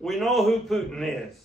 We know who Putin is.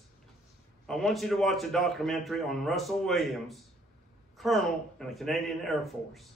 I want you to watch a documentary on Russell Williams, Colonel in the Canadian Air Force.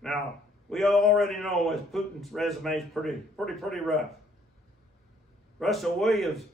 Now, we already know that Putin's resume is pretty, pretty, pretty rough. Russell Williams'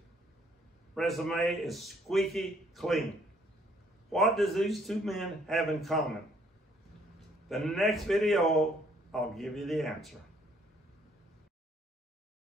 resume is squeaky clean. What does these two men have in common? The next video, I'll give you the answer.